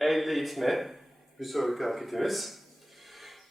Elle itme bir sonraki hareketimiz.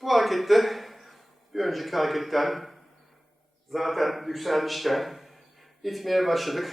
Bu harekette bir önceki hareketten zaten yükselmişken itmeye başladık.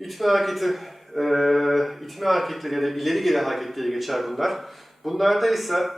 İtme hareketi, e, itme hareketleri ya da ileri geri hareketleri geçer bunlar. Bunlarda ise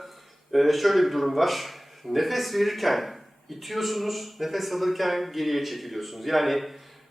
e, şöyle bir durum var. Nefes verirken itiyorsunuz, nefes alırken geriye çekiliyorsunuz. Yani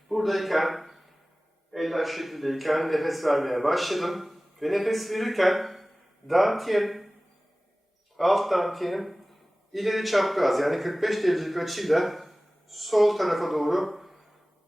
buradayken, eller şu şekildeyken nefes vermeye başladım. Ve nefes verirken dantiyen, alt dantiyenim ileri çapraz yani 45 derecelik açıyla sol tarafa doğru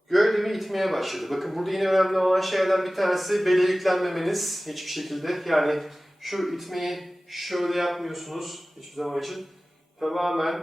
gövdemi itmeye başladı. Bakın burada yine önemli olan şeylerden bir tanesi bele yüklenmemeniz hiçbir şekilde. Yani şu itmeyi şöyle yapmıyorsunuz hiçbir zaman için. Tamamen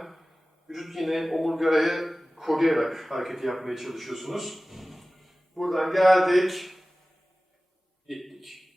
vücut yine omurgayı koruyarak hareketi yapmaya çalışıyorsunuz. Buradan geldik. Gittik.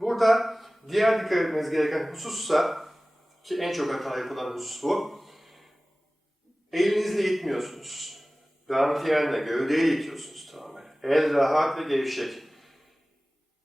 Burada diğer dikkat etmeniz gereken husussa ki en çok hata yapılan husus bu. Elinizle itmiyorsunuz. Dantiyenle gövdeyi itiyorsunuz tamamen. El rahat ve gevşek.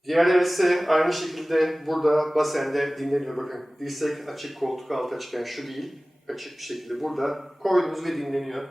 Diğerleri ise aynı şekilde burada basende dinleniyor. Bakın dirsek açık, koltuk altı açık. Yani şu değil. Açık bir şekilde burada koydunuz ve dinleniyor.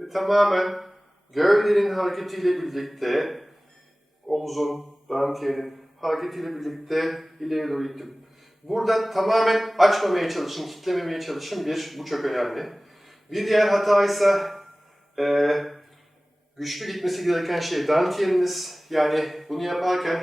Ve tamamen gövdenin hareketiyle birlikte omuzun, dantiyenin hareketiyle birlikte ileri doğru ittim. Burada tamamen açmamaya çalışın, kitlememeye çalışın. Bir, bu çok önemli. Bir diğer hata ise e, güçlü gitmesi gereken şey dantiyeniniz. Yani bunu yaparken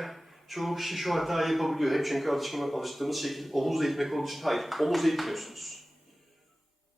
çoğu kişi şu hatayı yapabiliyor. Hep çünkü alışkın, alıştığımız şekilde omuzla itmek olduğu için hayır, omuzla itmiyorsunuz.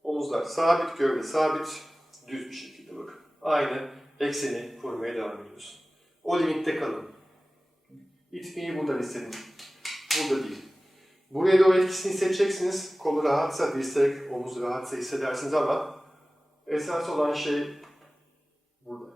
Omuzlar sabit, gövde sabit, düz bir şekilde bakın. Aynı ekseni korumaya devam ediyorsun. O limitte kalın. İtmeyi buradan hissedin. Burada değil. Buraya o etkisini hissedeceksiniz. Kolu rahatsa, dirsek, omuz rahatsa hissedersiniz ama esas olan şey burada.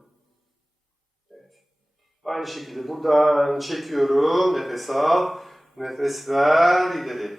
Evet. Aynı şekilde buradan çekiyorum. Nefes al. Nefes ver ileri.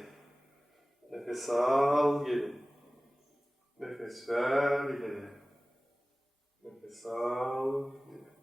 Nefes al geri. Nefes ver ileri. Nefes al geri.